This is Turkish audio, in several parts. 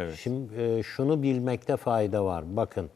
Evet. Şimdi e, şunu bilmekte fayda var. Bakın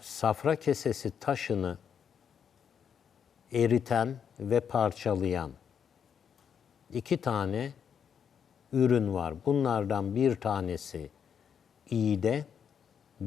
safra kesesi taşını eriten ve parçalayan iki tane ürün var. Bunlardan bir tanesi iğde,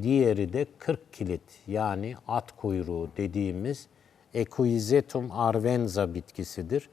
diğeri de 40 kilit yani at kuyruğu dediğimiz Equisetum arvenza bitkisidir.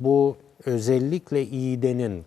Bu özellikle iğdenin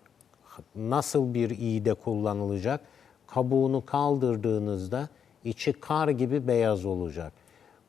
nasıl bir iğde kullanılacak? Kabuğunu kaldırdığınızda içi kar gibi beyaz olacak.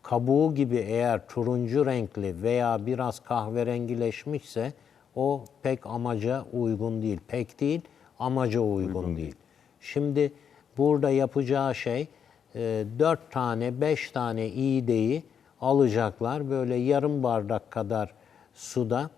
Kabuğu gibi eğer turuncu renkli veya biraz kahverengileşmişse o pek amaca uygun değil. Pek değil, amaca uygun, değil. Şimdi burada yapacağı şey e, 4 tane, 5 tane iğdeyi alacaklar. Böyle yarım bardak kadar suda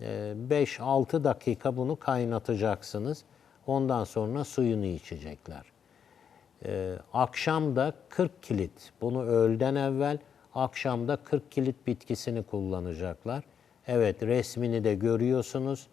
5-6 dakika bunu kaynatacaksınız. Ondan sonra suyunu içecekler. Ee, akşam da 40 kilit, bunu öğleden evvel akşamda 40 kilit bitkisini kullanacaklar. Evet resmini de görüyorsunuz.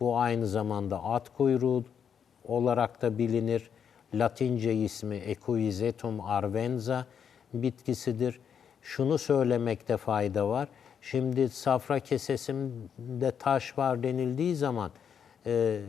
Bu aynı zamanda at kuyruğu olarak da bilinir. Latince ismi Equisetum arvenza bitkisidir. Şunu söylemekte fayda var. Şimdi safra kesesimde taş var denildiği zaman e,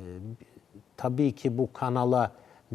tabii ki bu kanala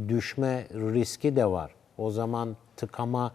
düşme riski de var. O zaman tıkama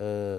e,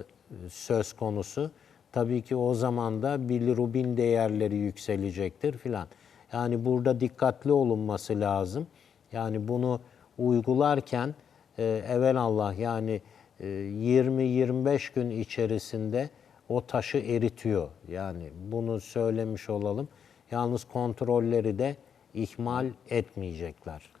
söz konusu. Tabii ki o zaman da bilirubin değerleri yükselecektir filan. Yani burada dikkatli olunması lazım. Yani bunu uygularken e, evelallah yani e, 20-25 gün içerisinde o taşı eritiyor. Yani bunu söylemiş olalım. Yalnız kontrolleri de ihmal etmeyecekler.